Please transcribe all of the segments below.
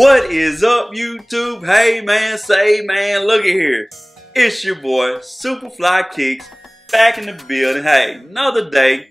What is up, YouTube? Hey, man, say, man, look at here. It's your boy, SuperFly Kickz, back in the building. Hey, another day,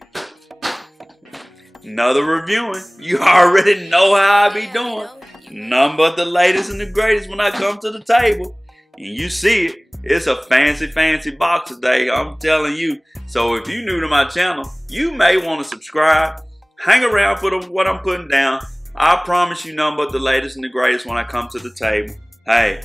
another reviewing. You already know how I be doing. None but the latest and the greatest when I come to the table. And you see it. It's a fancy, fancy box today. I'm telling you. So if you're new to my channel, you may want to subscribe. Hang around for the, what I'm putting down. I promise you nothing but the latest and the greatest when I come to the table. Hey,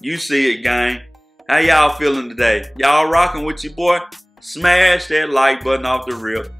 you see it, gang. How y'all feeling today? Y'all rocking with your boy? Smash that like button off the rip.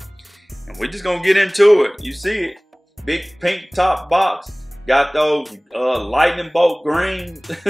And we're just gonna get into it. You see it. Big pink top box. Got those uh, lightning bolt green,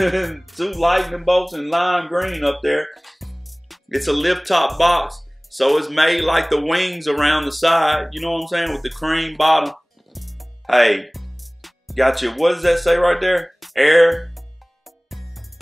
two lightning bolts in lime green up there. It's a lift top box. So it's made like the wings around the side. You know what I'm saying? With the cream bottom. Hey, got you. What does that say right there? Air,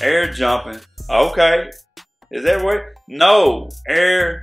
air jumping. Okay. Is that what? No, air.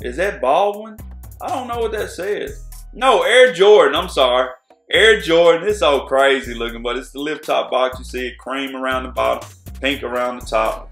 Is that Baldwin? I don't know what that says. No, Air Jordan. I'm sorry. Air Jordan. It's all crazy looking, but it's the lift top box. You see it cream around the bottom, pink around the top.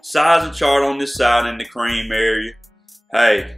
Size and chart on this side in the cream area. Hey,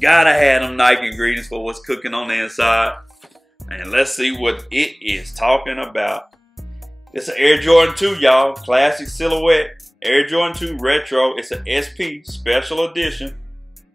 Gotta have them Nike ingredients for what's cooking on the inside. And let's see what it is talking about. It's an Air Jordan 2, y'all. Classic silhouette. Air Jordan 2 Retro. It's an SP Special Edition.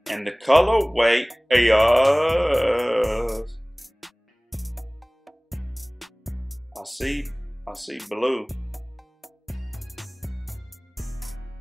And the colorway is... I see, I see blue.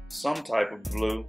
Some type of blue.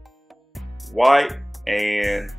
White and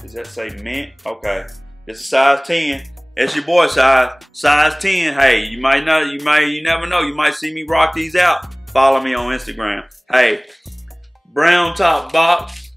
does that say mint? Okay. It's a size 10. It's your boy size. Size 10. Hey, you might not, you might, you never know. You might see me rock these out. Follow me on Instagram. Hey, brown top box.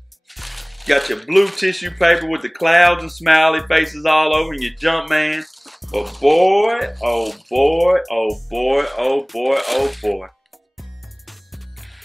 Got your blue tissue paper with the clouds and smiley faces all over and your Jumpman. But boy, oh boy, oh boy, oh boy, oh boy.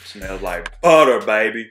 Smells like butter, baby.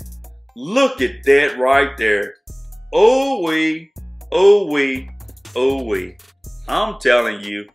Look at that right there. Oh we, oh we, oh we. I'm telling you.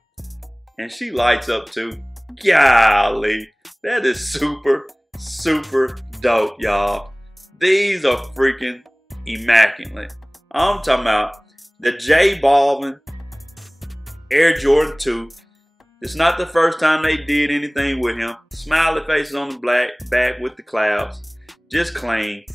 And she lights up too. Golly, that is super, super dope, y'all. These are freaking immaculate. I'm talking about the J Balvin Air Jordan 2. It's not the first time they did anything with him. Smiley faces on the black back with the clouds. Just clean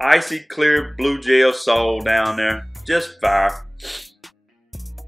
icy clear blue gel sole down there. Just fire.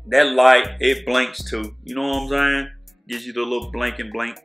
That light, it blinks too. You know what I'm saying? Gives you the little blink and blink.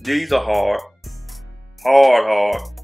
These are hard. Hard, hard.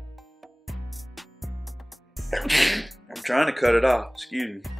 I'm trying to cut it off. Excuse me.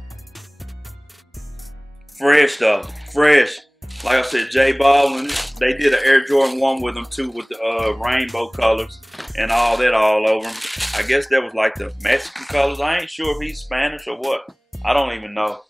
Fresh though. Fresh. Like I said, J Balvin, they did an Air Jordan 1 with them too with the uh, rainbow colors and all that all over him. I guess that was like the Mexican colors. I ain't sure if he's Spanish or what. I don't even know.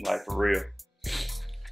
Like for real.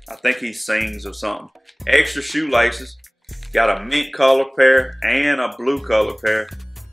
I think he sings or something. Extra shoelaces. Got a mint color pair and a blue color pair.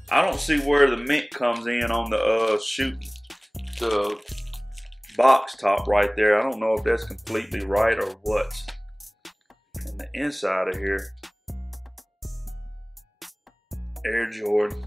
I don't see where the mint comes in on the uh shoot the box top right there. I don't know if that's completely right or what. And the inside of here Air Jordan.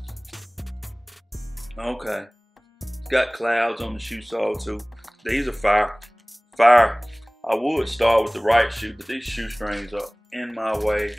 Okay. It's got clouds on the shoe sole too. These are fire. Fire. I would start with the right shoe, but these shoestrings are in my way.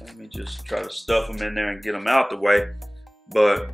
Let me just try to stuff them in there and get them out the way. But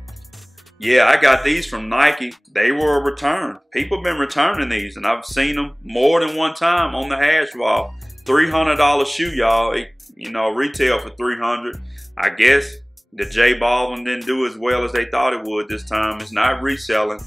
yeah, I got these from Nike. They were a return. People have been returning these, and I've seen them more than one time on the hash wall. $300 shoe, y'all. You know, retail for 300 I guess the J Balvin didn't do as well as they thought it would this time. It's not reselling.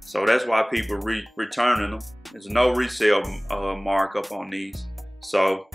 So that's why people re returning them. There's no resale uh, markup on these. So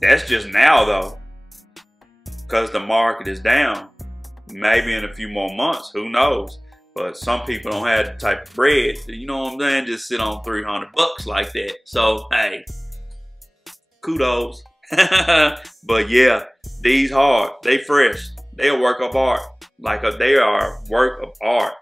that's just now though. Because the market is down. Maybe in a few more months, who knows? But some people don't have the type of bread, you know what I'm saying? Just sit on 300 bucks like that. So, hey, kudos. but yeah, these hard, they fresh they a work of art. Like a, they are a work of art.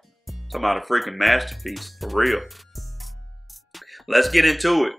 talking about a freaking masterpiece, for real. Let's get into it.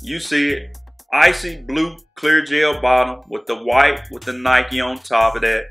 You see it. Icy blue clear gel bottom with the white with the Nike on top of that.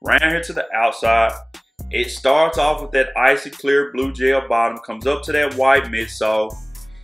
Round here to the outside. It starts off with that icy clear blue gel bottom, comes up to that white midsole.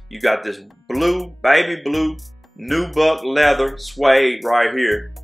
You got this blue, baby blue, nubuck leather suede right here.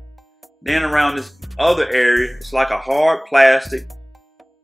Then around this other area, it's like a hard plastic,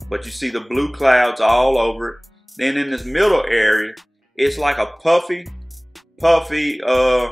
but you see the blue clouds all over it. Then in this middle area, it's like a puffy, puffy, uh,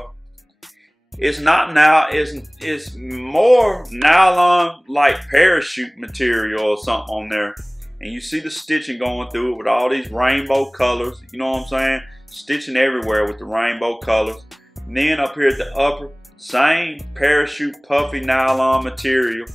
it's not now, it's, it's more nylon like parachute material or something on there. And you see the stitching going through it with all these rainbow colors, you know what I'm saying? Stitching everywhere with the rainbow colors. And then up here at the upper, same parachute puffy nylon material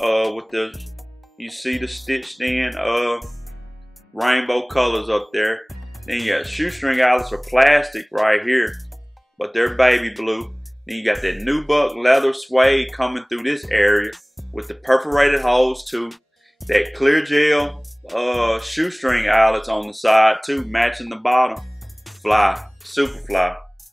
uh, with the, you see the stitched in uh, rainbow colors up there. Then you got shoestring eyelets for plastic right here, but they're baby blue. Then you got that nubuck leather suede coming through this area with the perforated holes too. That clear gel uh, shoestring eyelets on the side too, matching the bottom. Fly, super fly.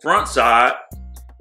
Front side,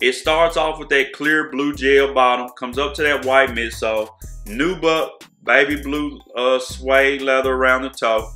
it starts off with that clear blue gel bottom, comes up to that white midsole, nubuck baby blue uh, suede leather around the toe,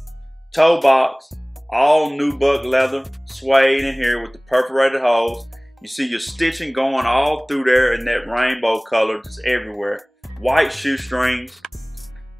toe box, all nubuck leather suede in here with the perforated holes. You see your stitching going all through there in that rainbow color just everywhere. White shoestrings.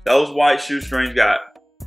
Those white shoestrings got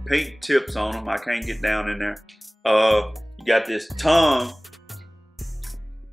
pink tips on them. I can't get down in there. Uh, you got this tongue.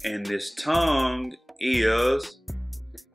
And this tongue is,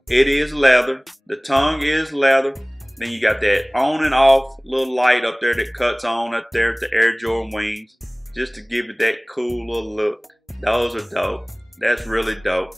it is leather. The tongue is leather. Then you got that on and off little light up there that cuts on up there at the Air Jordan wings. Just to give it that cool little look. Those are dope. That's really dope.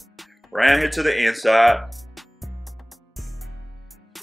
Round here to the inside.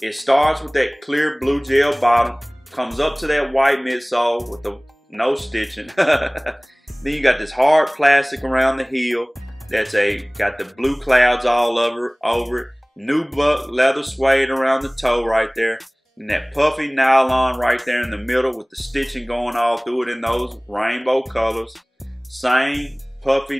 It starts with that clear blue gel bottom, comes up to that white midsole with the no stitching. then you got this hard plastic around the heel. That's a got the blue clouds all over over it. Nubuck leather suede around the toe right there. And that puffy nylon right there in the middle with the stitching going all through it in those rainbow colors. Same puffy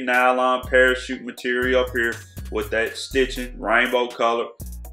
nylon parachute material up here with that stitching, rainbow color,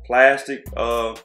plastic uh,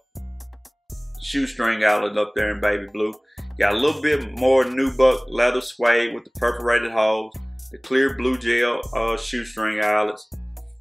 shoestring outlet up there in baby blue. Got a little bit more nubuck leather suede with the perforated holes, the clear blue gel uh, shoestring eyelets,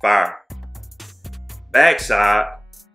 fire. Backside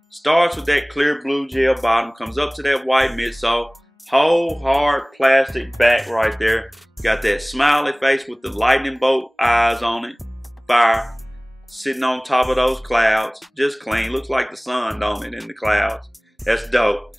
starts with that clear blue gel bottom, comes up to that white midsole, whole hard plastic back right there. Got that smiley face with the lightning bolt eyes on it. Fire. Sitting on top of those clouds. Just clean. Looks like the sun, don't it, in the clouds. That's dope.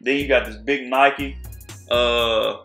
Then you got this big Nike. Uh,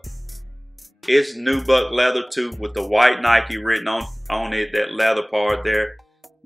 it's nubuck leather too with the white Nike written on, on it, that leather part there.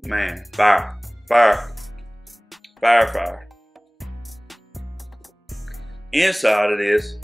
Man, fire, fire, fire, fire. Inside of this,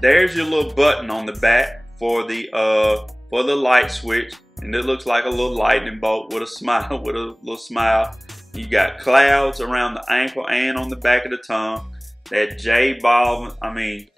there's your little button on the back for the uh for the light switch and it looks like a little lightning bolt with a smile with a little smile you got clouds around the ankle and on the back of the tongue that J Balvin I mean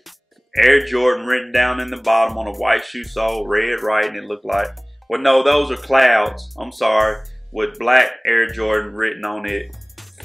Air Jordan written down in the bottom on a white shoe sole red writing it looked like well no those are clouds I'm sorry with black Air Jordan written on it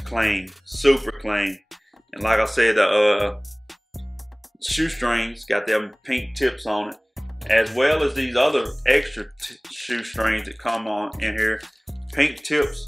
clean super clean and like I said the uh shoestrings, got them pink tips on it, as well as these other extra shoestrings that come on in here. Pink tips.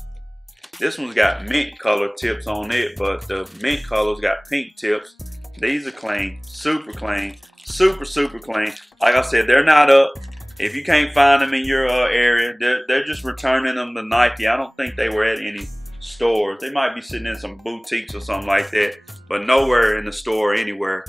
This one's got mint color tips on it, but the mint color's got pink tips. These are clean, super clean, super, super clean. Like I said, they're not up. If you can't find them in your uh, area, they're, they're just returning them to Nike. I don't think they were at any stores. They might be sitting in some boutiques or something like that, but nowhere in the store anywhere.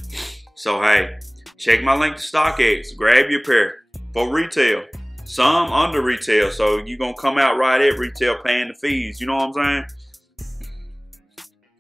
So hey, check my link to StockX. Grab your pair for retail. Some under retail, so you're gonna come out right at retail paying the fees. You know what I'm saying?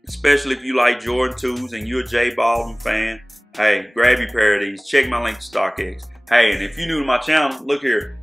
Especially if you like Jordan 2s and you're a J Balvin fan. Hey, grab your pair of these. Check my link to StockX. Hey, and if you're new to my channel, look here.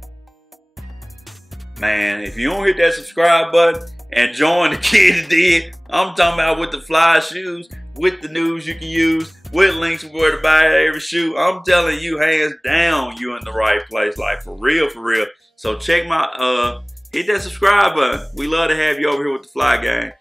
Man, if you don't hit that subscribe button and join the kid did, I'm talking about with the fly shoes, with the news you can use, with links where to buy every shoe. I'm telling you, hands down, you in the right place. Like for real, for real. So check my uh, hit that subscribe button. We love to have you over here with the Fly Gang.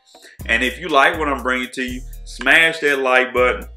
And if you like what I'm bringing to you, smash that like button.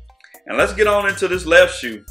And let's get on into this left shoe.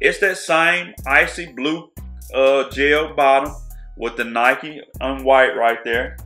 It's that same icy blue uh, gel bottom with the Nike on white right there.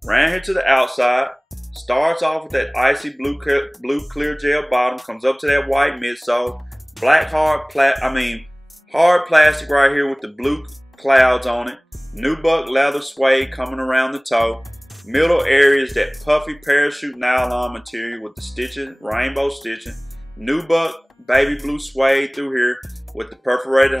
Ran here to the outside. Starts off with that icy blue blue clear gel bottom. Comes up to that white midsole. Black hard plat I mean hard plastic right here with the blue clouds on it. Nubuck leather suede coming around the toe. Middle area is that puffy parachute nylon material with the stitching, rainbow stitching. Nubuck baby blue suede through here with the perforated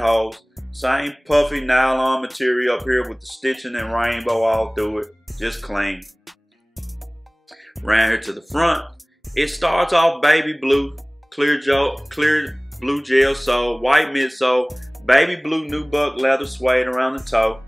holes. Same puffy nylon material up here with the stitching and rainbow all through it. Just clean. Ran here to the front. It starts off baby blue, clear clear blue gel sole, white midsole, baby blue nubuck leather suede around the toe.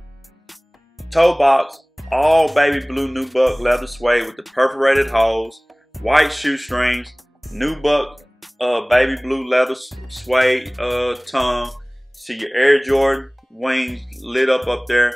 Toe box, all baby blue nubuck leather suede with the perforated holes, white shoestrings, nubuck uh, baby blue leather suede uh, tongue, See your Air Jordan wings lit up up there.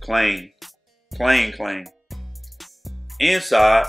Clean. Clean, clean. Inside,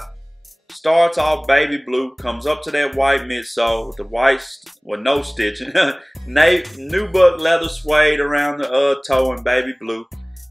starts off baby blue, comes up to that white midsole with the white, with no stitching. Nape buck leather suede around the uh, toe in baby blue.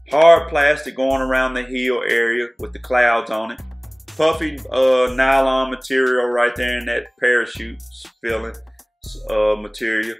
Hard plastic going around the heel area with the clouds on it. Puffy uh, nylon material right there in that parachute filling uh, material.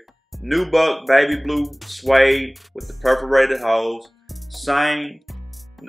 buck baby blue suede with the perforated holes. Same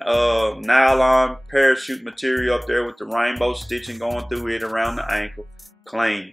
uh, nylon parachute material up there with the rainbow stitching going through it around the ankle. Clean.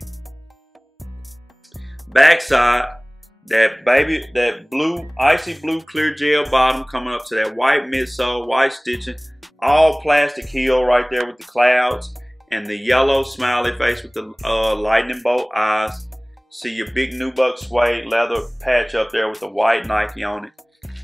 Backside, that baby, that blue, icy blue clear gel bottom coming up to that white midsole, white stitching, all plastic heel right there with the clouds, and the yellow smiley face with the uh, lightning bolt eyes. See your big nubuck suede leather patch up there with the white Nike on it.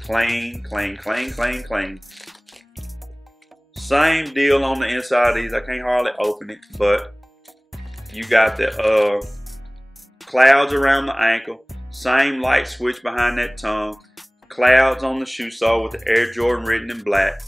Clean, clean, clean, clean, clean. Same deal on the inside of these. I can't hardly open it, but you got the uh, clouds around the ankle. Same light switch behind that tongue. Clouds on the shoe sole with the Air Jordan written in black.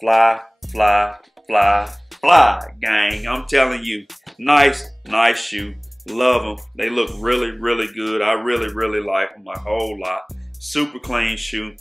Fly, fly, fly, fly, gang. I'm telling you, nice, nice shoe. Love them. They look really, really good. I really, really like them a whole lot. Super clean shoe.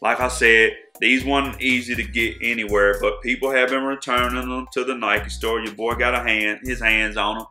Like I said, these weren't easy to get anywhere, but people have been returning them to the Nike store. Your boy got a hand, his hands on them.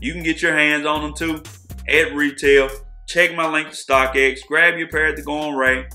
You can get your hands on them too at retail. Check my link to StockX. Grab your pair at the going rate.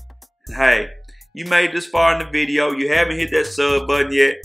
And hey, you made this far in the video. You haven't hit that sub button yet.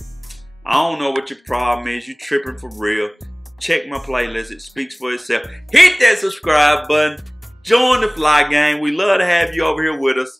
I don't know what your problem is. You tripping for real. Check my playlist. It speaks for itself. Hit that subscribe button. Join the Fly Gang. We love to have you over here with us.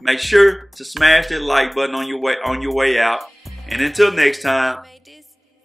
Make sure to smash that like button on your way on your way out. And until next time,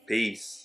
peace.